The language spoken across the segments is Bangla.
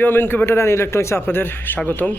পিওম ইনকিউবেটার অ্যান্ড ইলেকট্রনিক্সে আপনাদের স্বাগতম।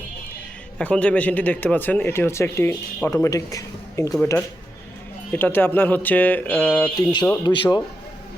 এখন যে মেশিনটি দেখতে পাচ্ছেন, এটি হচ্ছে একটি অটোমেটিক ইনকিউবেটার এটাতে আপনার হচ্ছে তিনশো, দুইশো,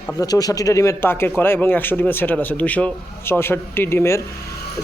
আপনার চৌষট্টিটা ডিমের তাকের করা এবং একশো ডিমের সেটার আছে। দুইশো চৌষট্টি ডিমের,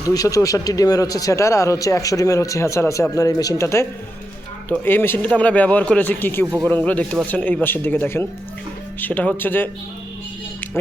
দুইশো চৌষট্টি ডিমের হচ্ছে সেটার আর হচ্ছে একশো ডিমের হচ্ছে হ্যাচার আছে আপনার এই মেশিনটাতে। তো এই মেশিনটাতে আমরা ব্যবহার করেছি কী কী উপকরণগুলো দেখতে পাচ্ছেন, এই পাশের দিকে দেখেন। সেটা হচ্ছে যে,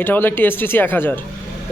এটা হলো একটি এসটিসি এক হাজার।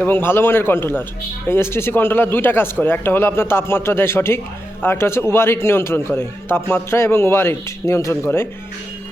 এবং ভালো মানের কন্ট্রোলার এই এসটিসি কন্ট্রোলার দুইটা কাজ করে। একটা হলো আপনার তাপমাত্রা দেয় সঠিক, আর একটা হচ্ছে ওভারহিট নিয়ন্ত্রণ করে। তাপমাত্রা এবং ওভারহিট নিয়ন্ত্রণ করে।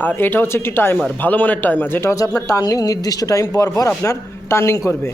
আর এটা হচ্ছে একটি টাইমার ভালো মানের টাইমার যেটা হচ্ছে আপনার টার্নিং নির্দিষ্ট টাইম পর পর আপনার টার্নিং করবে।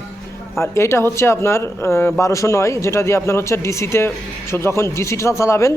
আর এটা হচ্ছে আপনার বারোশো নয়, যেটা দিয়ে আপনার হচ্ছে ডিসিতে যখন ডিসিটা চালাবেন,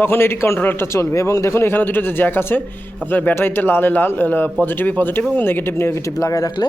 তখন এটি কন্ট্রোলারটা চলবে। এবং দেখুন, এখানে দুটো যে জ্যাক আছে, আপনার ব্যাটারিতে লালে লাল পজিটিভই পজিটিভ এবং নেগেটিভ নেগেটিভ লাগায় রাখলে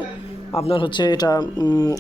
আপনার হচ্ছে এটা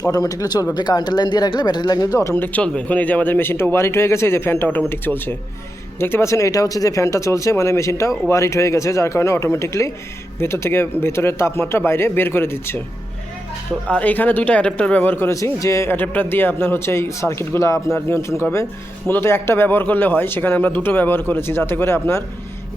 অটোমেটিকলি চলবে। আপনি কারেন্টের লাইন দিয়ে রাখলে ব্যাটারি লাইন কিন্তু অটোমেটিক চলবে। এখন এই যে আমাদের মেশিনটা ওভারহিট হয়ে গেছে, এই যে ফ্যানটা অটোমেটিক চলছে। দেখতে পাচ্ছেন, এটা হচ্ছে যে ফ্যানটা চলছে মানে মেশিনটা ওভারহিট হয়ে গেছে, যার কারণে অটোমেটিকলি ভেতর থেকে ভেতরের তাপমাত্রা বাইরে বের করে দিচ্ছে। তো, আর এখানে দুইটা অ্যাডাপ্টার ব্যবহার করেছি, যে অ্যাডাপ্টার দিয়ে আপনার হচ্ছে এই সার্কিটগুলো আপনার নিয়ন্ত্রণ করবে। মূলত একটা ব্যবহার করলে হয়, সেখানে আমরা দুটো ব্যবহার করেছি, যাতে করে আপনার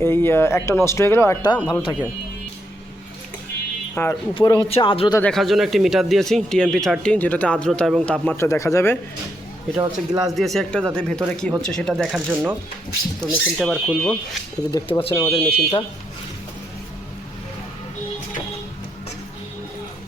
এই একটা নষ্ট হয়ে গেলেও একটা ভালো থাকে। আর উপরে হচ্ছে আর্দ্রতা দেখার জন্য একটি মিটার দিয়েছি, টিএমপি থার্টি যেটাতে আর্দ্রতা এবং তাপমাত্রা দেখা যাবে। এটা হচ্ছে গ্লাস দিয়েছি একটা, যাতে ভেতরে কি হচ্ছে সেটা দেখার জন্য। তো মেশিনটা এবার খুলবো। যদি দেখতে পাচ্ছেন আমাদের মেশিনটা।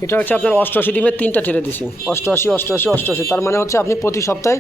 এটা হচ্ছে আপনার অষ্টআশি ডিমের তিনটা টেরে দিছি। অষ্টআশি অষ্টআশি অষ্টআশি। তার মানে হচ্ছে আপনি প্রতি সপ্তাহে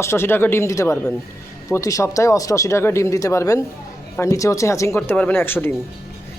অষ্টআশি টাকা ডিম দিতে পারবেন। প্রতি সপ্তাহে অষ্টআশি টাকা ডিম দিতে পারবেন। আর নিচে হচ্ছে হ্যাচিং করতে পারবেন একশো ডিম।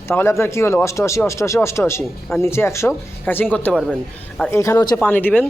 তাহলে আপনার কী হলো? অষ্টআশি অষ্টআশি অষ্টআশি। আর নিচে একশো। হ্যাচিং করতে পারবেন। আর এখানে হচ্ছে পানি দিবেন,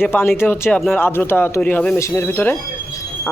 যে পানিতে হচ্ছে আপনার আর্দ্রতা তৈরি হবে মেশিনের ভিতরে।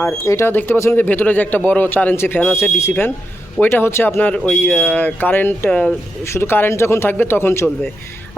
আর এটা দেখতে পাচ্ছেন যে ভেতরে যে একটা বড় চার ইঞ্চি ফ্যান আছে ডিসি ফ্যান ওইটা হচ্ছে আপনার ওই কারেন্ট শুধু কারেন্ট যখন থাকবে তখন চলবে।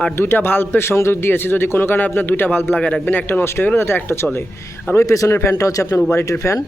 আর দুইটা ভাল্বের সংযোগ দিয়েছি, যদি কোনো কারণে আপনার দুইটা ভাল্ব লাগায় রাখবেন, একটা নষ্ট হয়ে গেলো, যাতে একটা চলে। আর ওই পেছনের ফ্যানটা হচ্ছে আপনার উবারিটের ফ্যান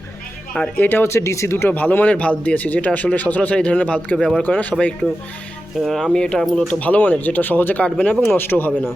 আর এটা হচ্ছে ডিসি দুটো ভালো মানের ভাল্ব দিয়েছি, যেটা আসলে সচরাচর এই ধরনের ভাল্বকে ব্যবহার করে না, সবাই একটু আমি এটা মূলত ভালো মানের, যেটা সহজে কাটবে না এবং নষ্টও হবে না।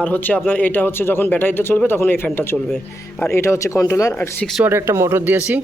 আর হচ্ছে আপনার এটা হচ্ছে যখন ব্যাটারিতে চলবে তখন এই ফ্যানটা চলবে। আর এটা হচ্ছে কন্ট্রোলার আর সিক্স ওয়াট একটা মোটর দিয়েছি,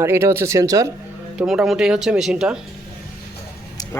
আর এটা হচ্ছে সেন্সর তো মোটামুটি এই হচ্ছে মেশিনটা।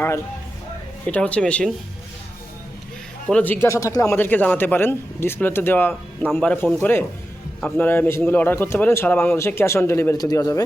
আর এটা হচ্ছে মেশিন। কোনো জিজ্ঞাসা থাকলে আমাদেরকে জানাতে পারেন ডিসপ্লেতে দেওয়া নাম্বারে ফোন করে। আপনারা মেশিনগুলো অর্ডার করতে পারেন, সারা বাংলাদেশে ক্যাশ অন ডেলিভারিতে দেওয়া যাবে।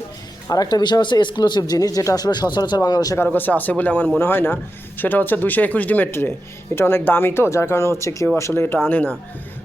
আর একটা বিষয় হচ্ছে এক্সক্লুসিভ জিনিস, যেটা আসলে সচরাচর বাংলাদেশে কারও কাছে আসে বলে আমার মনে হয় না, সেটা হচ্ছে দুশো একুশ ডিমের ট্রে এটা অনেক দামি তো, যার কারণে হচ্ছে কেউ আসলে এটা আনে না।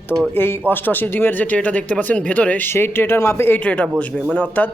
তো এই অষ্টআশি ডিমের যে ট্রেটা দেখতে পাচ্ছেন ভেতরে, সেই ট্রেটার মাপে এই ট্রেটা বসবে। মানে অর্থাৎ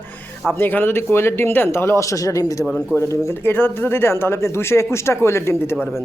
আপনি এখানে যদি কোয়েলের ডিম দেন, তাহলে অষ্টআশিটা ডিম দিতে পারবেন কোয়েলের ডিম। কিন্তু এটা যদি দেন, তাহলে আপনি দুশো একুশটা কোয়েলের ডিম দিতে পারবেন।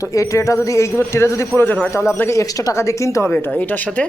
তো এই ট্রেটা যদি, এইগুলো ট্রে যদি প্রয়োজন হয়, তাহলে আপনাকে এক্সট্রা টাকা দিয়ে কিনতে হবে এটা। এটার সাথে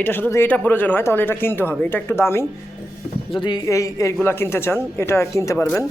এটার সাথে যদি এটা প্রয়োজন হয়, তাহলে এটা কিনতে হবে। এটা একটু দামি। যদি এই, এইগুলা কিনতে চান, এটা কিনতে পারবেন।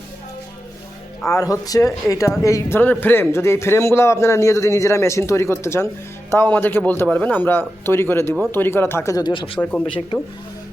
আর হচ্ছে এইটা এই ধরনের ফ্রেম যদি এই ফ্রেমগুলো আপনারা নিয়ে যদি নিজেরা মেশিন তৈরি করতে চান, তাও আমাদেরকে বলতে পারবেন, আমরা তৈরি করে দিব। তৈরি করা থাকে যদিও সবসময় কম বেশি একটু।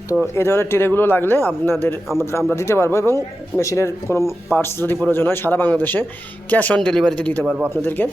তো এই ধরনের ট্রেগুলো লাগলে আপনাদের, আমাদের, আমরা দিতে পারব এবং মেশিনের কোনো পার্টস যদি প্রয়োজন হয়, সারা বাংলাদেশে ক্যাশ অন ডেলিভারিতে দিতে পারব আপনাদেরকে।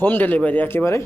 হোম ডেলিভারি একেবারে।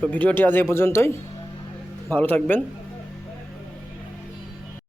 তো ভিডিওটি আজ এ পর্যন্তই। ভালো থাকবেন।